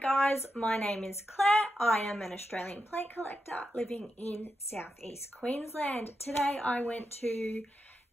guys, my name is Claire. I am an Australian plant collector living in southeast Queensland. Today I went to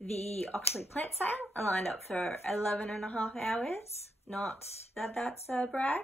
the Oxley plant sale. I lined up for 11 and a half hours. Not that that's a brag.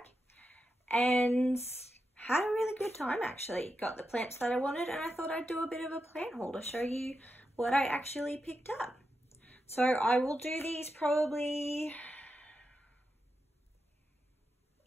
And had a really good time actually. Got the plants that I wanted and I thought I'd do a bit of a plant haul to show you what I actually picked up. So I will do these probably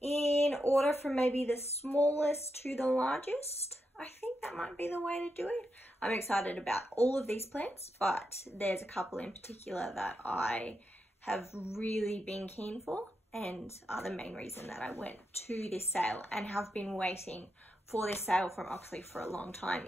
in order from maybe the smallest to the largest. I think that might be the way to do it. I'm excited about all of these plants, but there's a couple in particular that I have really been keen for and are the main reason that I went to this sale and have been waiting for this sale from Oxley for a long time.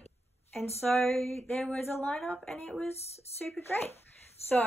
And so there was a lineup and it was super great. So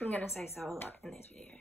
I'm gonna say so a lot in this video.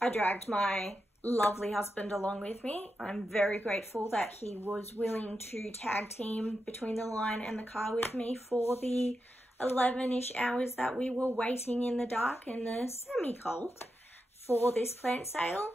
I dragged my lovely husband along with me. I'm very grateful that he was willing to tag team between the line and the car with me for the 11-ish hours that we were waiting in the dark in the semi-cold for this plant sale.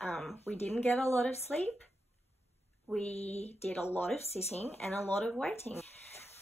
Um, we didn't get a lot of sleep. We did a lot of sitting and a lot of waiting.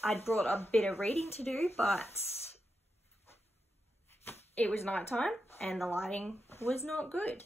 I'd brought a bit of reading to do, but it was nighttime and the lighting was not good.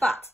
But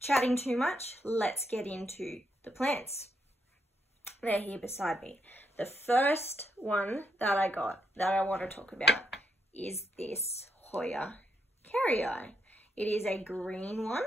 chatting too much, let's get into the plants. They're here beside me. The first one that I got that I want to talk about is this Hoya Kerrii. It is a green one.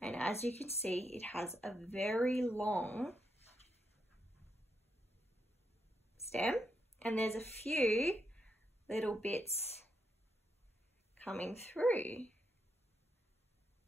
And as you can see, it has a very long stem. And there's a few little bits coming through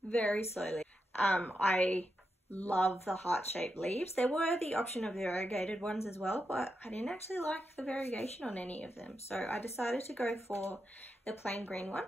very slowly. Um, I love the heart-shaped leaves. There were the option of variegated ones as well, but I didn't actually like the variegation on any of them. So I decided to go for the plain green one.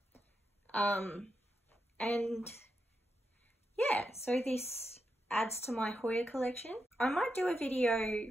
Um, and yeah, so this adds to my Hoya collection. I might do a video,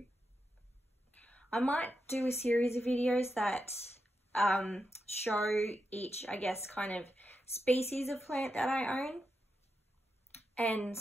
I might do a series of videos that um, show each, I guess, kind of species of plant that I own and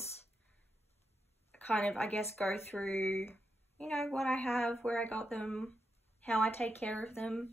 kind of, I guess, go through, you know, what I have, where I got them, how I take care of them.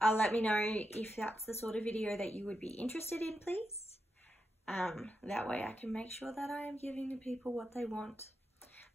Uh, let me know if that's the sort of video that you would be interested in, please. Um, that way I can make sure that I am giving the people what they want.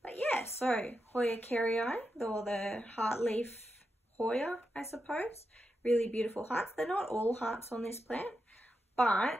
But yeah, so Hoya Kerrii, or the heart leaf Hoya, I suppose. Really beautiful hearts. They're not all hearts on this plant, but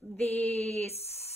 this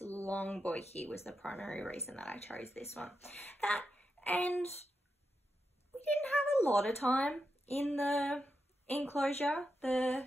long boy here was the primary reason that I chose this one. That and we didn't have a lot of time in the enclosure, the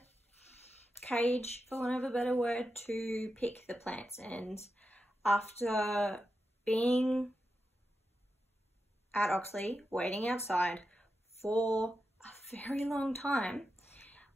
cage, for want of a better word, to pick the plants. And after being at Oxley, waiting outside for a very long time,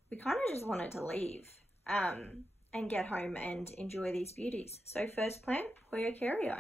we kind of just wanted to leave. Um, and get home and enjoy these beauties. So first plant, Hoya Kerrii.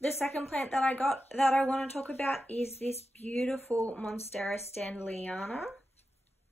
The second plant that I got that I want to talk about is this beautiful Monstera Standleyana.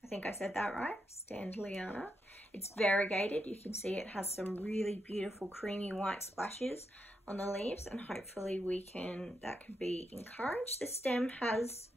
I think I said that right, Standleyana. It's variegated. You can see it has some really beautiful creamy white splashes on the leaves and hopefully we can, that can be encouraged. The stem has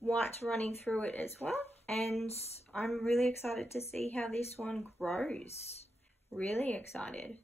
white running through it as well and I'm really excited to see how this one grows really excited.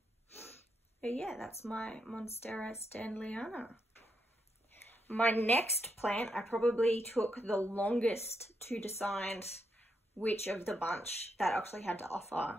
But yeah, that's my Monstera Standleyana. My next plant, I probably took the longest to decide which of the bunch that actually had to offer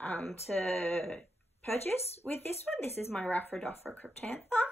um, to purchase with this one. This is my Rhaphidophora cryptantha.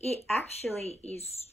It actually is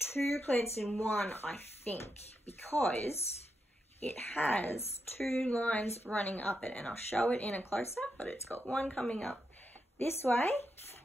two plants in one, I think, because it has two lines running up it and I'll show it in a close-up but it's got one coming up this way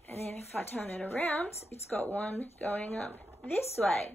and then if I turn it around it's got one going up this way.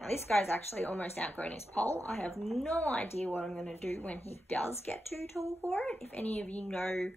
Now this guy's actually almost outgrown his pole. I have no idea what I'm going to do when he does get too tall for it. If any of you know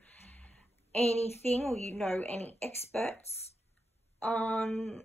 anything or you know any experts on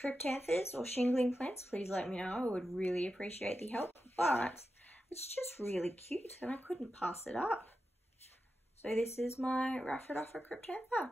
cryptanthas or shingling plants please let me know. I would really appreciate the help but it's just really cute and I couldn't pass it up. So this is my Rhaphidophora cryptantha.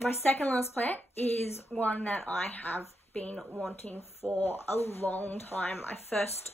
My second last plant is one that I have been wanting for a long time. I first,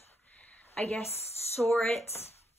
I guess, saw it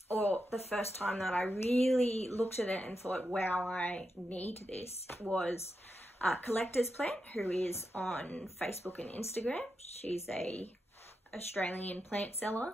or the first time that I really looked at it and thought, wow, I need this was uh, Collector's Plant, who is on Facebook and Instagram. She's a Australian plant seller.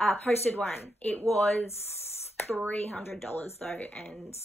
Uh, posted one. It was $300 though, and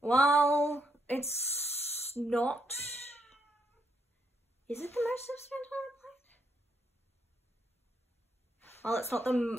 well, it's not... Is it the most I've spent on a plant? Well, it's not the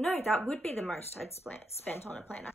no, that would be the most I'd spent on a plant.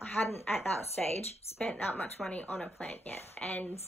I hadn't at that stage spent that much money on a plant yet and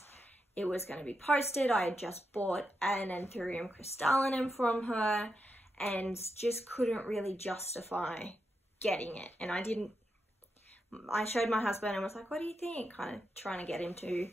it was going to be posted. I had just bought an Anthurium crystallinum from her and just couldn't really justify getting it. And I didn't, I showed my husband and was like, what do you think? Kind of trying to get him to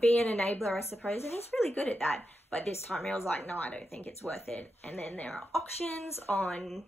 be an enabler, I suppose. And he's really good at that. But this time he was like, no, I don't think it's worth it. And then there are auctions on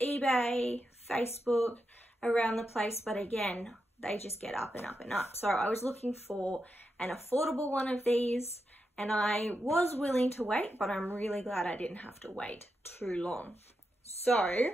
eBay, Facebook, around the place, but again, they just get up and up and up. So I was looking for an affordable one of these and I was willing to wait, but I'm really glad I didn't have to wait too long. So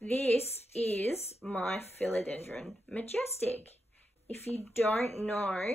this is my Philodendron Majestic. If you don't know,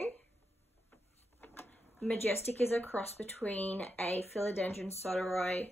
Majestic is a cross between a Philodendron Sodiroi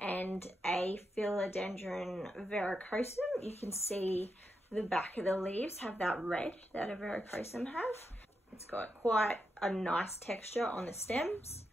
and a philodendron verrucosum. You can see the back of the leaves have that red that a verrucosum have. It's got quite a nice texture on the stems.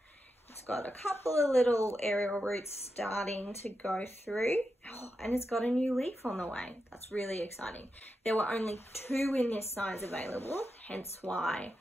It's got a couple of little aerial roots starting to go through. Oh, and it's got a new leaf on the way. That's really exciting. There were only two in this size available, hence why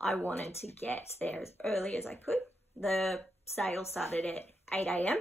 I wanted to get there as early as I could. The sale started at 8 a.m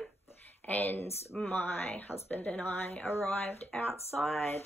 and my husband and I arrived outside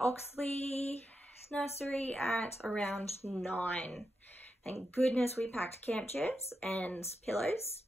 Oxley nursery at around nine. Thank goodness we packed camp chairs and pillows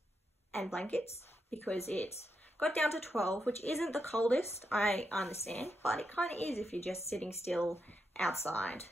and blankets because it got down to 12, which isn't the coldest, I understand, but it kind of is if you're just sitting still outside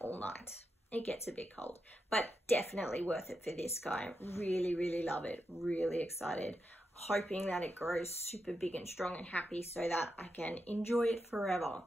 all night. It gets a bit cold, but definitely worth it for this guy. Really, really love it. Really excited hoping that it grows super big and strong and happy so that I can enjoy it forever.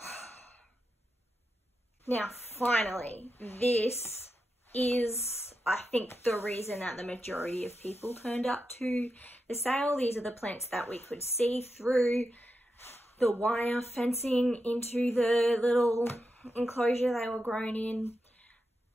now, finally, this is, I think, the reason that the majority of people turned up to the sale. These are the plants that we could see through the wire fencing into the little enclosure they were grown in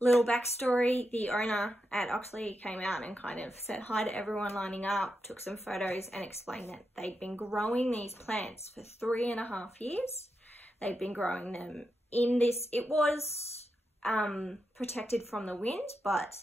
little backstory, the owner at Oxley came out and kind of said hi to everyone lining up, took some photos and explained that they'd been growing these plants for three and a half years. They'd been growing them in this, it was um, protected from the wind, but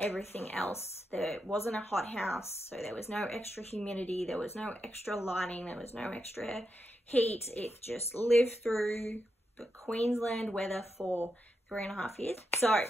everything else, there wasn't a hot house, so there was no extra humidity, there was no extra lighting, there was no extra heat. It just lived through the Queensland weather for three and a half years. So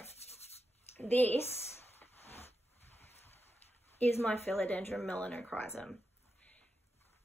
this is my Philodendron melanochrysum.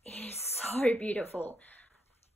It is so beautiful.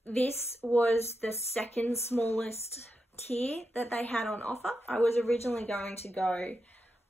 This was the second smallest tier that they had on offer. I was originally going to go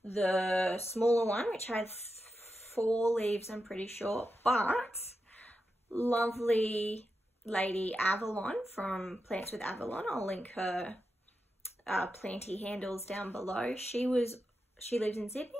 the smaller one, which had four leaves, I'm pretty sure, but lovely lady Avalon from Plants with Avalon, I'll link her uh, planty handles down below. She was, she lives in Sydney.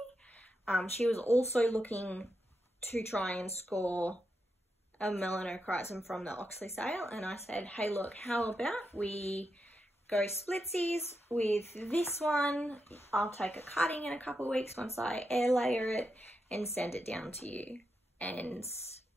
Um, she was also looking to try and score a melanochrysum from the Oxley sale. And I said, hey, look, how about we go splitsies with this one. I'll take a cutting in a couple weeks once I air layer it and send it down to you. And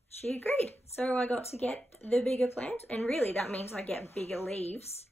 she agreed. So I got to get the bigger plant and really that means I get bigger leaves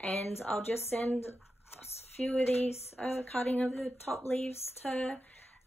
and I'll just send a few of these uh, cutting of the top leaves to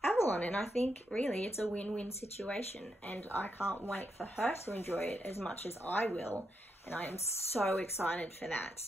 Avalon and I think really it's a win-win situation and I can't wait for her to enjoy it as much as I will and I am so excited for that.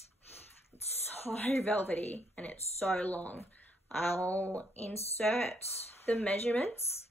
It's so velvety and it's so long. I'll insert the measurements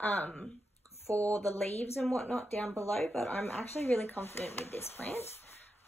um, for the leaves and whatnot down below but I'm actually really confident with this plant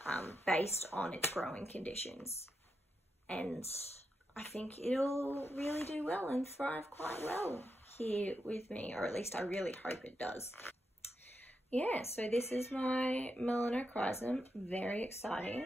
um, based on its growing conditions. And I think it'll really do well and thrive quite well here with me, or at least I really hope it does. Yeah, so this is my melanochrysum. Very exciting.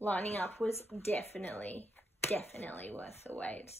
Lining up was definitely, definitely worth the wait.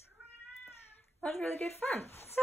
That was really good fun. So,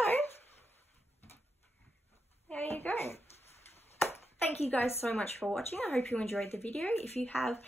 there you go. Thank you guys so much for watching. I hope you enjoyed the video. If you have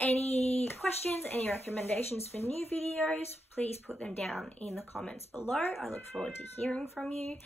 any questions, any recommendations for new videos, please put them down in the comments below. I look forward to hearing from you.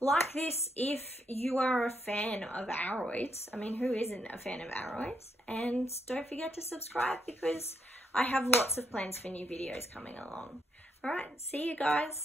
Like this if you are a fan of aroids. I mean, who isn't a fan of aroids? And don't forget to subscribe because I have lots of plans for new videos coming along. Alright, see you guys.